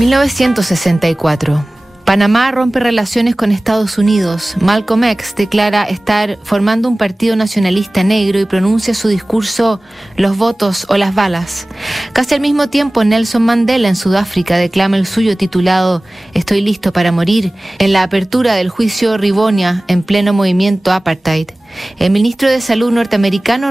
1964. Panamá rompe relaciones con Estados Unidos. Malcolm X declara estar formando un partido nacionalista negro y pronuncia su discurso Los votos o las balas. Casi al mismo tiempo, Nelson Mandela en Sudáfrica declama el suyo titulado Estoy listo para morir en la apertura del juicio Rivonia en pleno movimiento apartheid. El ministro de Salud norteamericano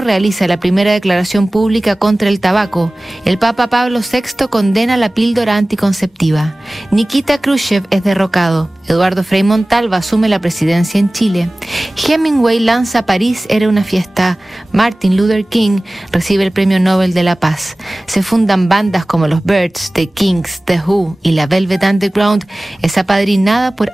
realiza la primera declaración pública contra el tabaco. El Papa Pablo VI condena la píldora anticonceptiva. Nikita Khrushchev es derrocado. Eduardo Frei Montalva asume la presidencia en Chile. Hemingway lanza París era una fiesta. Martin Luther King recibe el Premio Nobel de la Paz. Se fundan bandas como los Birds, The Kings, The Who y la Velvet Underground, es apadrinada por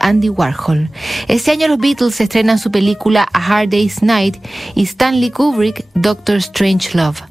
Andy Warhol. Este año los Beatles estrenan su película A Hard Day's Night y Stanley Kubrick Doctor Strange Love.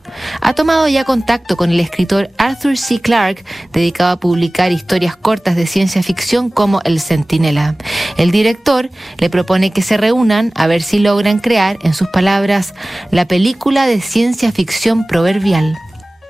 Ha tomado ya contacto con el escritor Arthur C. Clarke, dedicado a publicar historias cortas de ciencia ficción como El Centinela. El director le propone que se reúnan a ver si logran crear, en sus palabras, la película de ciencia ficción proverbial.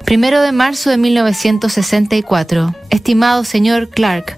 Primero de marzo de 1964. Estimado señor Clark,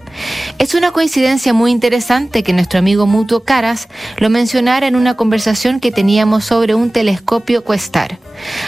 es una coincidencia muy interesante que nuestro amigo mutuo Caras lo mencionara en una conversación que teníamos sobre un telescopio Questar.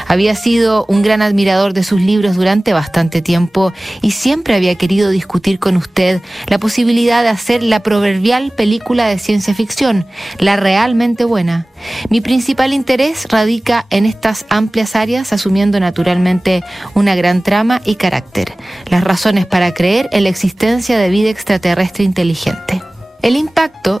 Había sido un gran admirador de sus libros durante bastante tiempo y siempre había querido discutir con usted la posibilidad de hacer la proverbial película de ciencia ficción, la realmente buena. Mi principal interés radica en estas amplias áreas, asumiendo naturalmente una gran trama y carácter, las razones para creer en la existencia de extraterrestre inteligente. El impacto,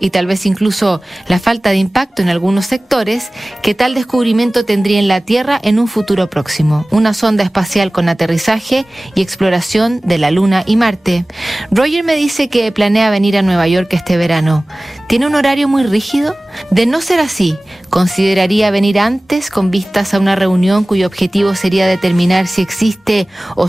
y tal vez incluso la falta de impacto en algunos sectores, que tal descubrimiento tendría en la Tierra en un futuro próximo. Una sonda espacial con aterrizaje y exploración de la Luna y Marte. Roger me dice que planea venir a Nueva York este verano. ¿Tiene un horario muy rígido? De no ser así, consideraría venir antes con vistas a una reunión cuyo objetivo sería determinar si existe o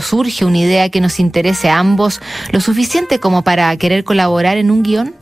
surge una idea que nos interese a ambos lo suficiente como para querer colaborar en un guion.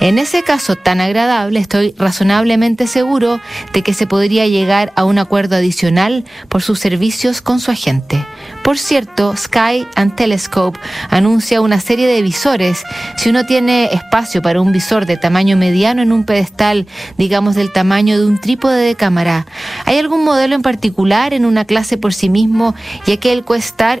En ese caso tan agradable, estoy razonablemente seguro de que se podría llegar a un acuerdo adicional por sus servicios con su agente. Por cierto, Sky and Telescope anuncia una serie de visores. Si uno tiene espacio para un visor de tamaño mediano en un pedestal, digamos del tamaño de un trípode de cámara, ¿hay algún modelo en particular en una clase por sí mismo, ya que el Questar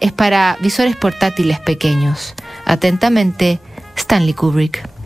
es para visores portátiles pequeños? Atentamente, Stanley Kubrick.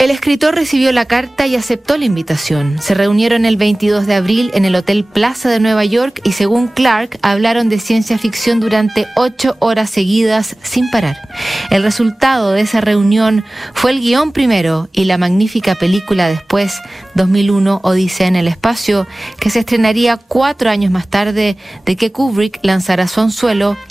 El escritor recibió la carta y aceptó la invitación. Se reunieron el 22 de abril en el Hotel Plaza de Nueva York y según Clark hablaron de ciencia ficción durante ocho horas seguidas sin parar. El resultado de esa reunión fue el guion primero y la magnífica película después, 2001, Odisea en el Espacio, que se estrenaría cuatro años más tarde de que Kubrick lanzara su anzuelo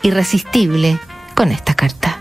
irresistible con esta carta.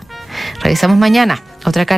Revisamos mañana otra carta.